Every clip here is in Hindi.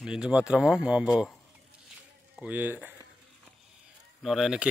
निजमात्र मो कोई नरे के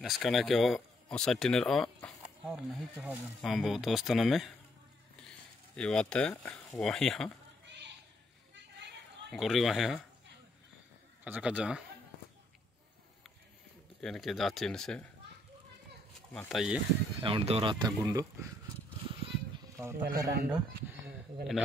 नेकाना के असाटी मो दोस्तों में ये वाते वही हाँ गोरी वही हाँ खजा खजा हाँ के दाचीन से माता ये दौरा गुंडू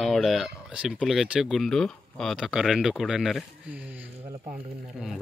ఆవిడ సింపుల్గా వచ్చే గుండు తక్కువ రెండు కూడా విన్నారు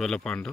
వెలపాండు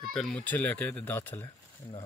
ఇప్పుడు ముచ్చి లేక ఇది దాచలే ఇన్న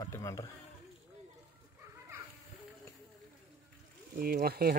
అట్టి మండ్రి ಈ ವಹಿಹ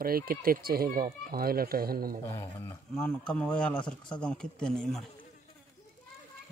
ಪ್ರೈ ಕಿತ್ತೆಚ್ಚೆ ಹೀಗ ಪಾಯ್ಲಟ್ ಹೆಣ್ಣು ಮಗ అన్న ನಾನು ಕಮ್ಮ ವಯಲ್ಲ ಸರ್ ಸಗಮ್ ಕಿತ್ತೇನೆ ಮಾಡಿ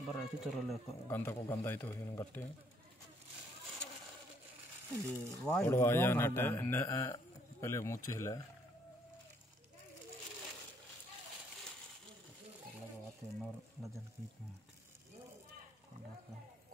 ಬರ ಕಿತ್ತರಲೇಕು గంతకు గంత అయితే ఈయన గట్టి വാഴ എന്നെ പല മൂച്ചില്ല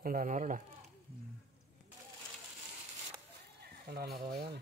കൊണ്ടാണോടാ കൊണ്ടാണോ റോയാണ്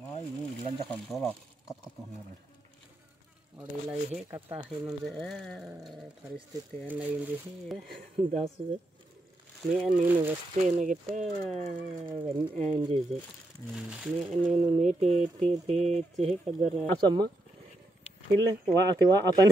नाही मी इडलांच्या कंट्रोल कत होणार आहे ಹೊಡಿಲ್ಲ ಹಿ ಕತ್ತ ಇನ್ನೊಂದು ಪರಿಸ್ಥಿತಿ ಏನಾಗಿಂದು ಹಿ ದಾಸದು ನೀ ನೀನು ವಸ್ತು ಏನಾಗಿತ್ತ ಎಂಜಿದು ನೀನು ಮೀಟಿ ಟೀ ಟೀ ಚಿ ಕದ್ದರ ಆಸಮ್ಮ ಇಲ್ಲ ವಾತಿ ವಾ ಅಪನ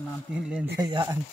ನಾನು ತಿನ್ಲೇನ್ ಯಾನ್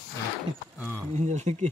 ನಿಂದಲಿಕ್ಕೆ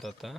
दाता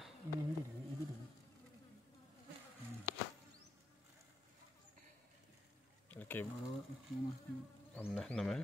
నమే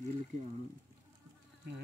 వీళ్ళకి అవునా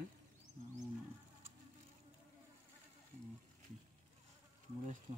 మూడేస్తాం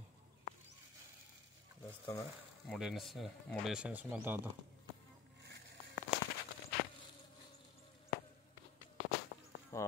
వేస్తానా మూడేసి మూడేసేసి మన తాత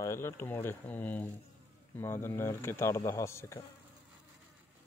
వెళ్ళట్టు మూడే Maada nelki tarda hassika.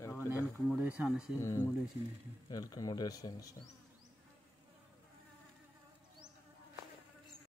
Elki mudeshanisi, elki mudeshanisi. Elki mudeshanisi.